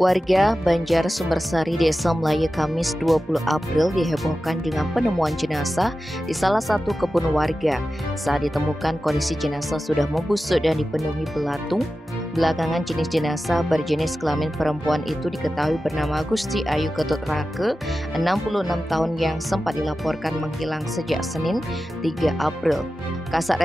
Warga Banjar Sumbersari, Desa Melayu Kamis 20 April dihebohkan dengan penemuan jenazah di salah satu kebun warga. Saat ditemukan, kondisi jenazah sudah membusuk dan dipenuhi belatung. Belakangan jenis jenazah berjenis kelamin perempuan itu diketahui bernama Gusti Ayu Ketut Rake, 66 tahun yang sempat dilaporkan menghilang sejak Senin 3 April. Kasat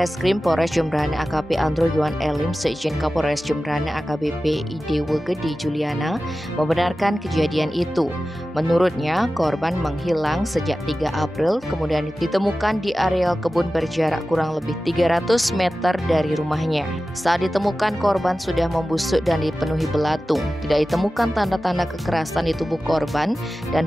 Reskrim Polres Jembrana AKP Andro Yuan Elim Sejen Kapolres Jembrana AKBP Idewe Gede Juliana membenarkan kejadian itu. Menurutnya, korban menghilang sejak 3 April, kemudian ditemukan di areal kebun berjarak kurang lebih 300 meter dari rumahnya. Saat ditemukan, korban sudah membusuk dan dipenuhi belatung. Tidak ditemukan tanda-tanda kekerasan di tubuh korban dan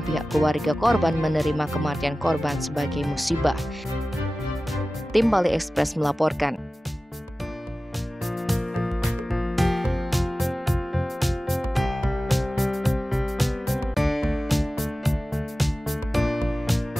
pihak keluarga korban menerima kematian korban sebagai musibah. Tim Bali Express melaporkan.